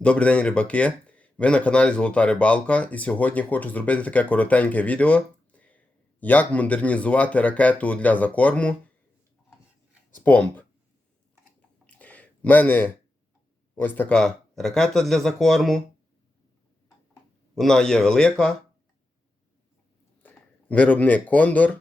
Добрий день, рибаки! Ви на каналі Золота Рибалка і сьогодні хочу зробити таке коротеньке відео, як модернізувати ракету для закорму з помп. У мене ось така ракета для закорму. Вона є велика. Виробник Кондор.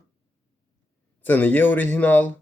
Це не є оригінал.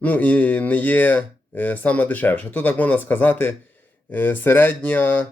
Ну і не є е, саме дешевше. Тут, так можна сказати, середня,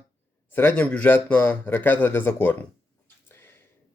середня бюджетна ракета для закорму.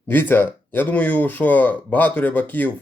Дивіться, я думаю, що багато рибаків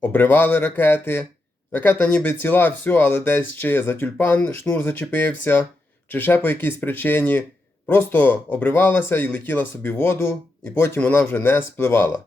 обривали ракети. Ракета ніби ціла, все, але десь чи за тюльпан шнур зачепився, чи ще по якійсь причині. Просто обривалася і летіла собі в воду, і потім вона вже не спливала.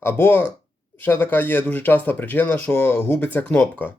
Або ще така є дуже часта причина, що губиться кнопка.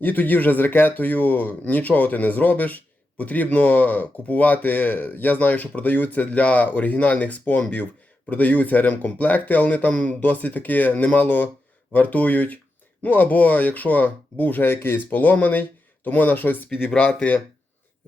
І тоді вже з ракетою нічого ти не зробиш. Потрібно купувати. Я знаю, що продаються для оригінальних спомбів, продаються ремкомплекти, але вони там досить таки немало вартують. Ну або якщо був вже якийсь поломаний, то можна щось підібрати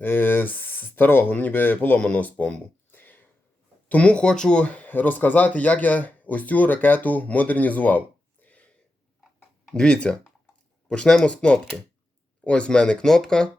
е, з старого, ну, ніби поломаного спомбу. Тому хочу розказати, як я ось цю ракету модернізував. Дивіться, почнемо з кнопки. Ось в мене кнопка.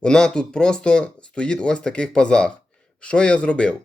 Вона тут просто стоїть ось в таких пазах. Що я зробив?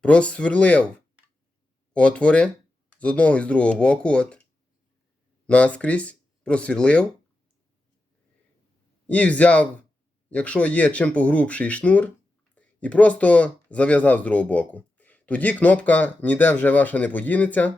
Просверлив отвори з одного і з другого боку. От, наскрізь, просверлив. І взяв, якщо є чим погрубший шнур, і просто зав'язав з другого боку. Тоді кнопка ніде вже ваша не подінеться,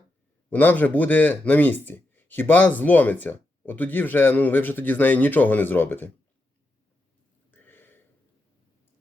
вона вже буде на місці. Хіба зломиться. От тоді вже, ну, ви вже тоді з нею нічого не зробите.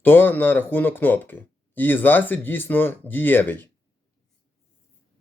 То на рахунок кнопки. І засіб дійсно дієвий.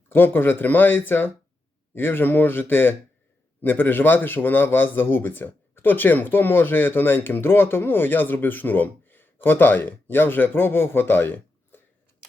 Кнопка вже тримається, і ви вже можете не переживати, що вона у вас загубиться. Хто чим, хто може тоненьким дротом, ну, я зробив шнуром. Хватає. Я вже пробував, хватає.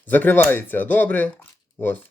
Закривається добре. Ось.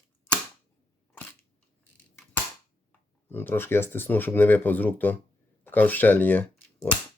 Ну, Трошки я стисну, щоб не випав з рук, то така щель є. Ось.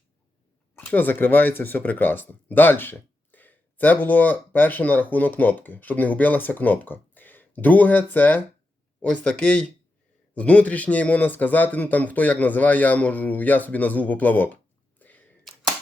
Все, закривається, все прекрасно. Далі. Це було перше на рахунок кнопки, щоб не губилася кнопка. Друге, це ось такий внутрішній, можна сказати, ну там хто як називає, я можу, я собі назву поплавок.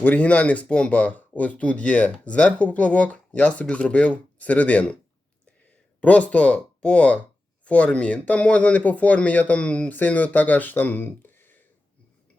В оригінальних спомбах ось тут є зверху поплавок, я собі зробив всередину. Просто по формі, там можна не по формі, я там сильно так аж там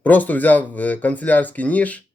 просто взяв е, канцелярський ніж,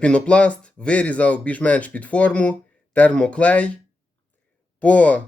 пінопласт, вирізав більш-менш під форму, термоклей, по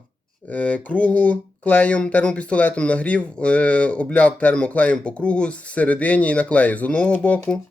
е, кругу клеєм, термопістолетом нагрів, е, обляв термоклеєм по кругу всередині і наклеїв з одного боку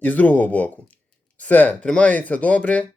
і з другого боку. Все, тримається добре.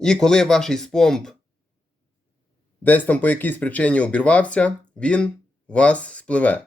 І коли ваш спомб десь там по якійсь причині обірвався, він вас спливе.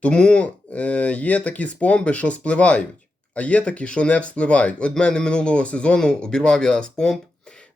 Тому е, є такі спомби, що спливають, а є такі, що не вспливають. От мене минулого сезону обірвав я спомб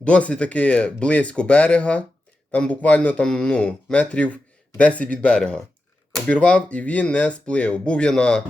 досить таки близько берега, там буквально там, ну, метрів 10 від берега. Обірвав і він не сплив. Був я на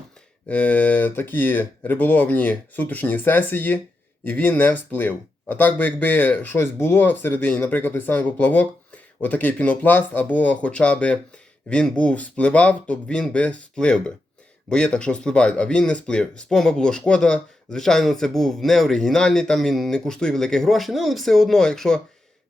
е, такі риболовні суточні сесії, і він не всплив. А так би, якби щось було всередині, наприклад, той самий поплавок, отакий пінопласт, або хоча б він був спливав, то він би сплив би. Бо є так, що спливають, а він не сплив. Спомба було шкода. Звичайно, це був не оригінальний, там він не коштує великих грошей, ну але все одно, якщо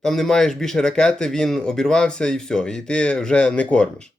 там не маєш більше ракети, він обірвався і все, і ти вже не кормиш.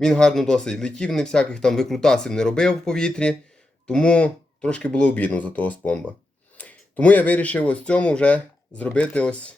Він гарно досить летів, не всяких там викрутасів не робив в повітрі, тому трошки було обідно за того спомба. Тому я вирішив ось цьому вже зробити ось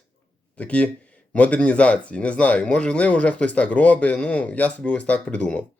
такі модернізації. Не знаю, можливо, вже хтось так робить, ну я собі ось так придумав.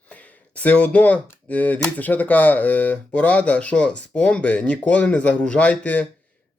Все одно, е, дивіться, ще така е, порада, що спомби ніколи не загружайте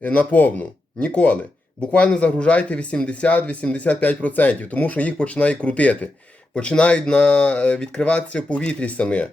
е, на повну. Ніколи. Буквально загружайте 80-85%, тому що їх починає крутити. Починають на, відкриватися повітрі самі.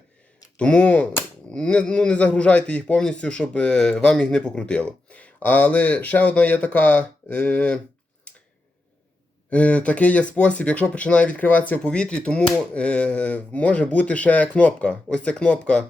Тому не, ну, не загружайте їх повністю, щоб вам їх не покрутило. Але ще одна є така. Е, такий є спосіб, якщо починає відкриватися в повітрі, тому е, може бути ще кнопка. Ось ця кнопка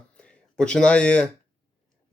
починає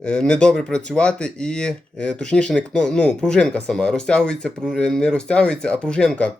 е, недобре працювати і, е, точніше, не, ну, пружинка сама розтягується, пру- не розтягується, а пружинка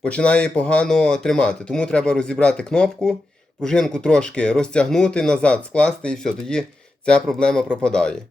починає погано тримати. Тому треба розібрати кнопку, пружинку трошки розтягнути, назад скласти і все. Тоді ця проблема пропадає.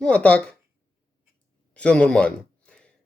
Ну, а так, все нормально.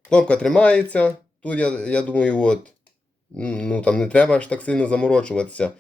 Кнопка тримається. Тут я, я думаю, от, ну там не треба аж так сильно заморочуватися.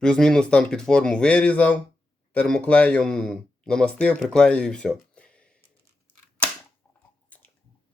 Плюс-мінус там під форму вирізав, термоклеєм намастив, приклеїв і все.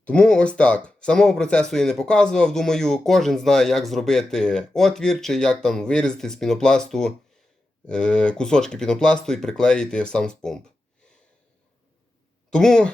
Тому ось так. Самого процесу я не показував. Думаю, кожен знає, як зробити отвір, чи як там вирізати з пінопласту е, кусочки пінопласту і приклеїти сам спомп. Тому,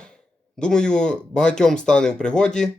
думаю, багатьом стане в пригоді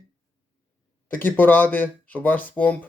такі поради, щоб ваш спомп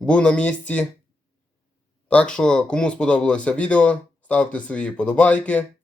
був на місці. Так що, кому сподобалося відео, ставте свої подобайки,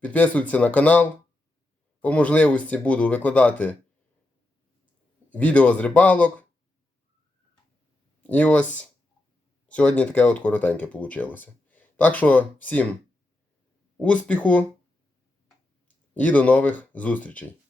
підписуйтесь на канал. По можливості буду викладати відео з рибалок. І ось сьогодні таке от коротеньке вийшло. Так що всім успіху і до нових зустрічей!